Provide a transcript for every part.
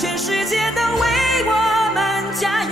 全世界都为我们加油，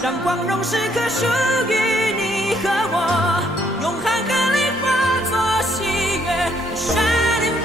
让光荣时刻属于你和我，用汗和泪化作喜悦。Shining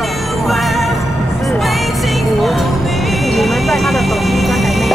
new world waiting for me。们在他的手机刚才那个，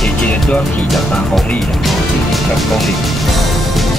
连接双溪到三红利，然后进行公里。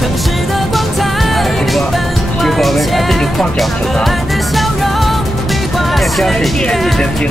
城市的光彩，看这啊，在车子越来越。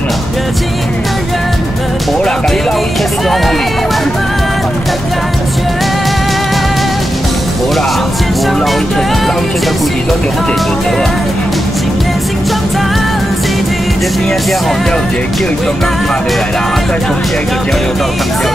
无啦，甲你拉去车顶装去。无啦，无拉去车顶，拉去车顶估计都点不着就走啊。这边啊，这，叫一个叫伊从港拍来啦，啊，再从下一个交流道上。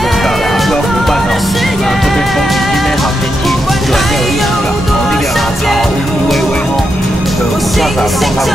心就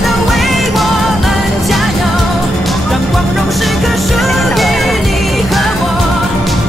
能我们加油让光荣时刻我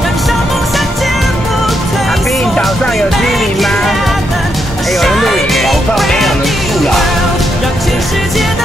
燃烧梦想绝不退缩 don't make it harder shining 富饶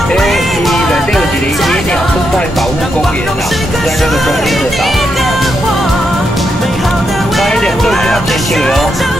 啦。哎，你的这个是野鸟生态保护公园呐，在那个中间的岛。快一点，对不要进去哦，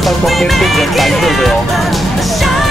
到中间变成白色的哦。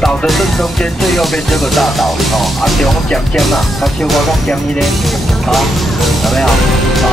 岛的正中间，最右边这个大岛哦，啊，中尖尖嘛，它小可讲尖一点，啊，有没有？啊，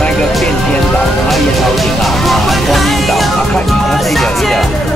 那个变天岛，啊，也头顶啊，啊，观音岛，啊，看你们那个一个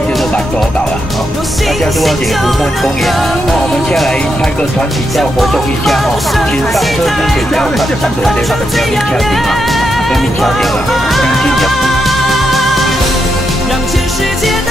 就是南多岛了，哦，大家都要去湖畔公园。那我们下来派个团体要活动一下哦，请上车之前要看看这边，不要敲定啊，不要敲定了，赶紧讲。让全世界都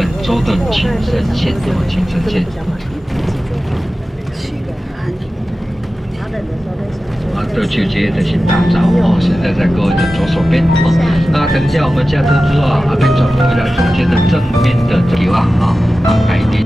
本州的青森县哦，青森县。啊，这就接的是大早哦，现在在各位的左手边哦。那等一下我们下车之后啊，阿边转回来中间的正面的这个啊啊啊海底。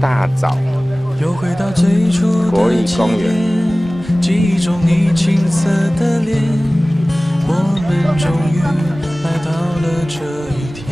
大枣又回到最初国立的起公园点，记忆中你青涩的脸，我们终于来到了这一天。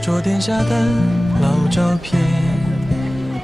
桌垫下的老照片，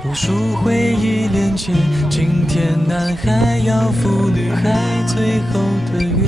无数回忆连接。今天男孩要赴女孩最后的约。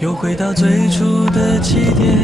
又回到最初的起点，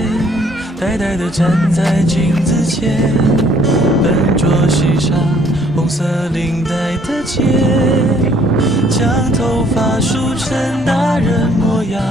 呆呆地站在镜子前，笨拙系上红色领带的结，将头发梳成大人模样，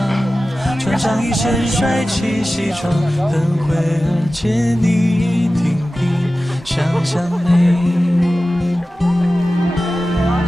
穿上一身帅气西装，等会儿见你一定比想象美。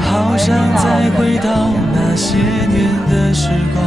好想再回到那些年的时光，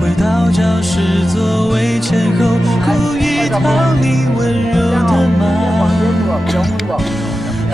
回到教室座位前后，故意讨你温柔的骂。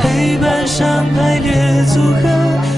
黑板上排列组合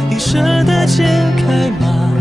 你舍得解开吗？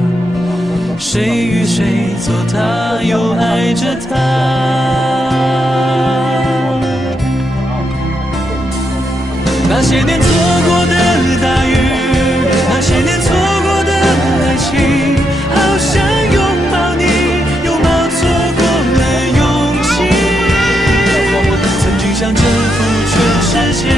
谁与谁坐他又爱着她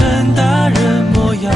成大人模样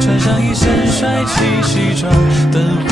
穿上一身帅气西装等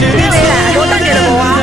别来了，我当你的国王。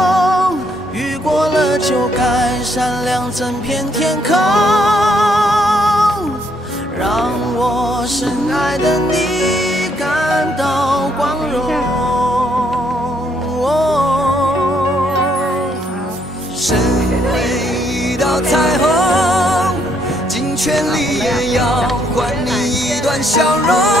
笑容。